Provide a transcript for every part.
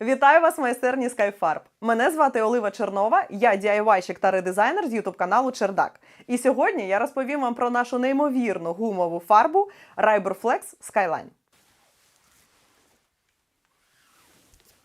Вітаю вас, майстерні Skyfarb. Мене звати Олива Чернова, я DIY-щик та редизайнер з ютуб каналу Чердак. І сьогодні я розповім вам про нашу неймовірну гумову фарбу Ryberflex Skyline.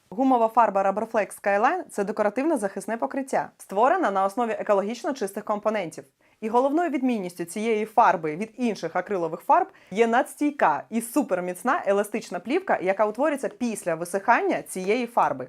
Гумова фарба Rubberflex Skyline – це декоративне захисне покриття, створена на основі екологічно чистих компонентів. І головною відмінністю цієї фарби від інших акрилових фарб є надстійка і суперміцна еластична плівка, яка утворюється після висихання цієї фарби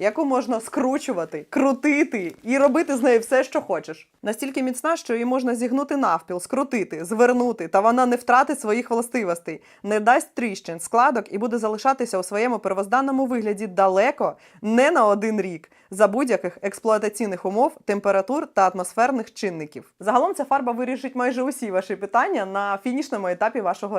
яку можна скручувати, крутити і робити з нею все, що хочеш. Настільки міцна, що її можна зігнути навпіл, скрутити, звернути, та вона не втратить своїх властивостей, не дасть тріщин, складок і буде залишатися у своєму первозданному вигляді далеко, не на один рік, за будь-яких експлуатаційних умов, температур та атмосферних чинників. Загалом ця фарба вирішить майже усі ваші питання на фінішному етапі вашого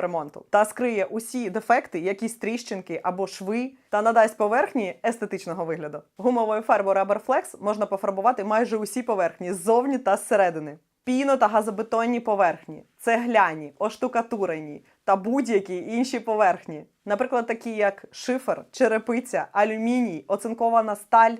ремонту та скриє усі дефекти, якісь тріщинки або шви, та надасть поверхні естетичного вигляду. Гумовою фарбою Rubberflex можна пофарбувати майже усі поверхні ззовні та зсередини. Піно та газобетонні поверхні, цегляні, оштукатурені та будь-які інші поверхні. Наприклад, такі як шифер, черепиця, алюміній, оцинкована сталь,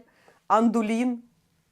андулін,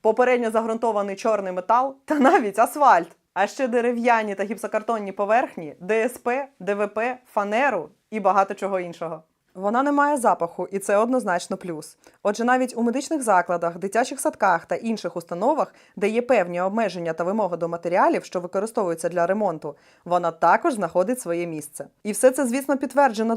попередньо загрунтований чорний метал та навіть асфальт. А ще дерев'яні та гіпсокартонні поверхні, ДСП, ДВП, фанеру і багато чого іншого. Вона не має запаху, і це однозначно плюс. Отже, навіть у медичних закладах, дитячих садках та інших установах, де є певні обмеження та вимоги до матеріалів, що використовуються для ремонту, вона також знаходить своє місце. І все це, звісно, підтверджено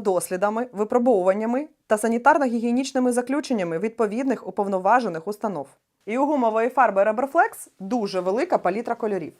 дослідами, випробовуваннями та санітарно-гігієнічними заключеннями відповідних уповноважених установ. І у гумової фарби Rubberflex дуже велика палітра кольорів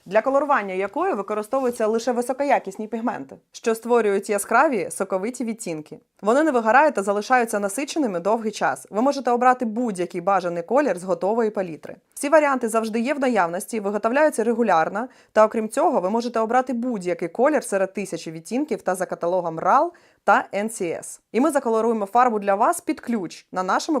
для колорування якої використовуються лише високоякісні пігменти, що створюють яскраві соковиті відтінки. Вони не вигорають та залишаються насиченими довгий час. Ви можете обрати будь-який бажаний колір з готової палітри. Всі варіанти завжди є в наявності, виготовляються регулярно, та окрім цього, ви можете обрати будь-який колір серед тисячі відтінків та за каталогом RAL та NCS. І ми заколоруємо фарбу для вас під ключ на нашому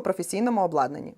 професійному обладнанні.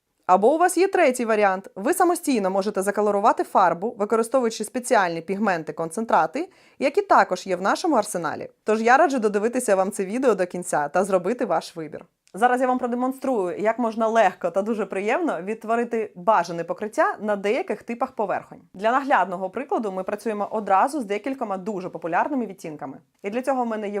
Або у вас є третій варіант. Ви самостійно можете заколорувати фарбу, використовуючи спеціальні пігменти-концентрати, які також є в нашому арсеналі. Тож я раджу додивитися вам це відео до кінця та зробити ваш вибір. Зараз я вам продемонструю, як можна легко та дуже приємно відтворити бажане покриття на деяких типах поверхонь. Для наглядного прикладу ми працюємо одразу з декількома дуже популярними відтінками. І для цього в мене є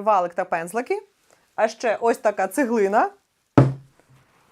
валик та пензлики, а ще ось така цеглина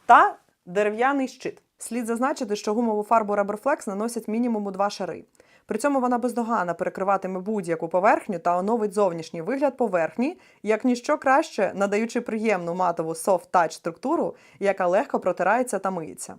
та дерев'яний щит. Слід зазначити, що гумову фарбу Rubberflex наносять мінімум у два шари. При цьому вона бездоганно перекриватиме будь-яку поверхню та оновить зовнішній вигляд поверхні, як ніщо краще, надаючи приємну матову soft-touch структуру, яка легко протирається та миється.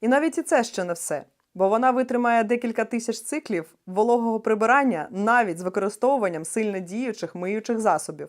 І навіть і це ще не все, бо вона витримає декілька тисяч циклів вологого прибирання навіть з використовуванням сильно діючих миючих засобів.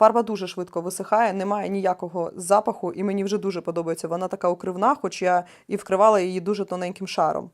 Фарба дуже швидко висихає, немає ніякого запаху, і мені вже дуже подобається. Вона така укривна, хоч я і вкривала її дуже тоненьким шаром.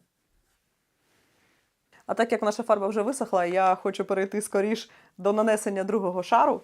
А так як наша фарба вже висохла, я хочу перейти скоріш до нанесення другого шару.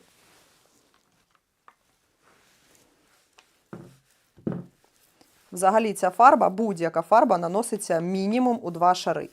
Взагалі, ця фарба, будь-яка фарба, наноситься мінімум у два шари.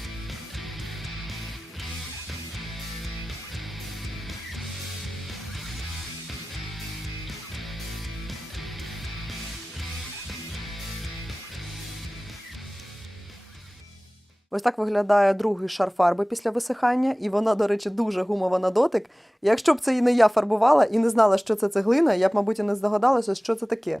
Ось так виглядає другий шар фарби після висихання, і вона, до речі, дуже гумова на дотик. Якщо б це і не я фарбувала і не знала, що це цеглина, я б, мабуть, і не здогадалася, що це таке.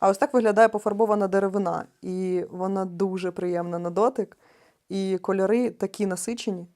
А ось так виглядає пофарбована деревина, і вона дуже приємна на дотик, і кольори такі насичені.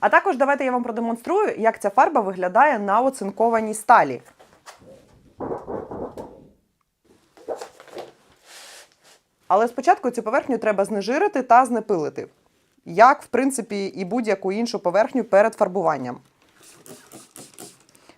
А також давайте я вам продемонструю, як ця фарба виглядає на оцинкованій сталі. Але спочатку цю поверхню треба знежирити та знепилити, як, в принципі, і будь-яку іншу поверхню перед фарбуванням.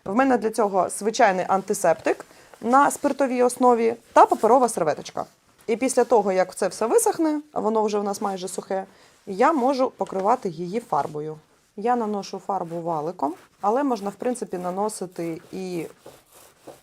В мене для цього звичайний антисептик на спиртовій основі та паперова серветочка. І після того, як це все висохне, воно вже в нас майже сухе, я можу покривати її фарбою. Я наношу фарбу валиком, але можна, в принципі, наносити і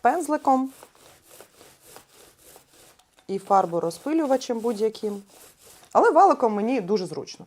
пензликом, і фарбу розпилювачем будь-яким. Але валиком мені дуже зручно.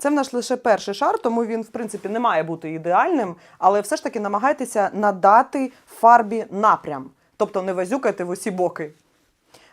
Це в нас лише перший шар, тому він, в принципі, не має бути ідеальним, але все ж таки намагайтеся надати фарбі напрям, тобто не вазюкайте в усі боки.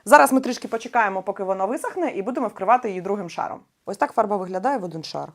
Зараз ми трішки почекаємо, поки вона висохне, і будемо вкривати її другим шаром. Ось так фарба виглядає в один шар.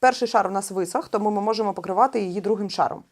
Перший шар у нас висох, тому ми можемо покривати її другим шаром.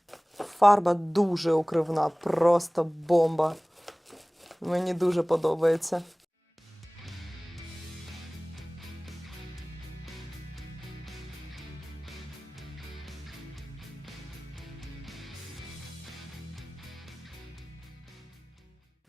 Фарба дуже укривна, просто бомба. Мені дуже подобається.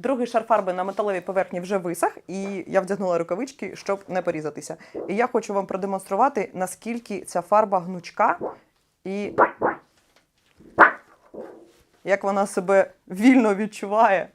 Другий шар фарби на металевій поверхні вже висах, і я вдягнула рукавички, щоб не порізатися. І я хочу вам продемонструвати, наскільки ця фарба гнучка і як вона себе вільно відчуває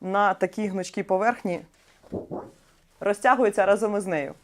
на такій гнучкій поверхні, розтягується разом із нею.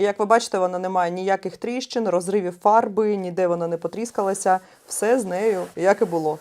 І як ви бачите, вона не має ніяких тріщин, розривів фарби, ніде вона не потріскалася. Все з нею, як і було.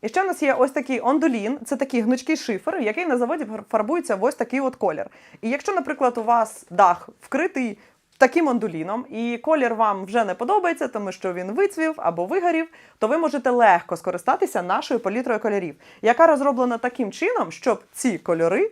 І ще в нас є ось такий ондулін, це такий гнучкий шифер, який на заводі фарбується в ось такий от колір. І якщо, наприклад, у вас дах вкритий таким ондуліном, і колір вам вже не подобається, тому що він вицвів або вигорів, то ви можете легко скористатися нашою палітрою кольорів, яка розроблена таким чином, щоб ці кольори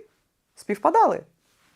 співпадали.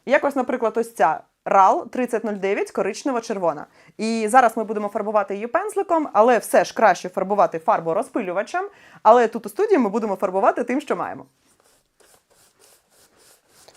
Як ось, наприклад, ось ця RAL 3009 коричнево-червона. І зараз ми будемо фарбувати її пензликом, але все ж краще фарбувати фарбу розпилювачем. Але тут у студії ми будемо фарбувати тим, що маємо.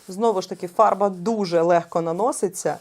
Знову ж таки, фарба дуже легко наноситься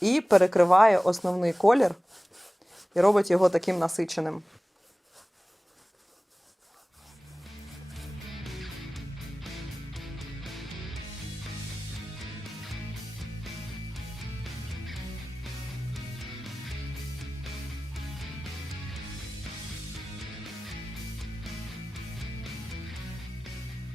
і перекриває основний колір і робить його таким насиченим.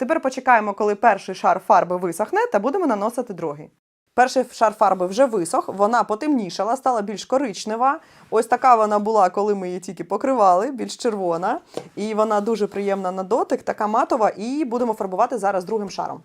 Тепер почекаємо, коли перший шар фарби висохне, та будемо наносити другий. Перший шар фарби вже висох, вона потемнішала, стала більш коричнева. Ось така вона була, коли ми її тільки покривали, більш червона. І вона дуже приємна на дотик, така матова, і будемо фарбувати зараз другим шаром.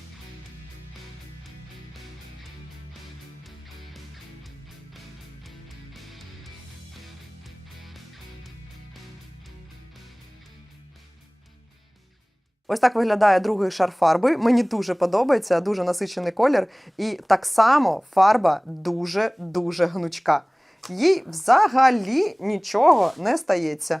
Ось так виглядає другий шар фарби. Мені дуже подобається, дуже насичений колір. І так само фарба дуже-дуже гнучка. Їй взагалі нічого не стається.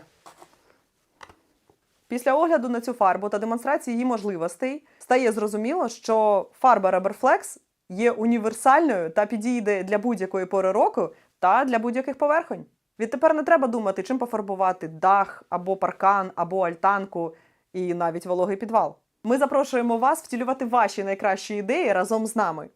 Після огляду на цю фарбу та демонстрації її можливостей стає зрозуміло, що фарба Rubberflex є універсальною та підійде для будь-якої пори року та для будь-яких поверхонь. Відтепер не треба думати, чим пофарбувати дах або паркан, або альтанку і навіть вологий підвал. Ми запрошуємо вас втілювати ваші найкращі ідеї разом з нами.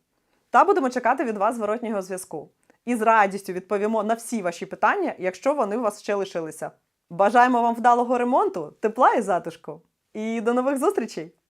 Та будемо чекати від вас зворотнього зв'язку. І з радістю відповімо на всі ваші питання, якщо вони у вас ще лишилися. Бажаємо вам вдалого ремонту, тепла і затишку. І до нових зустрічей!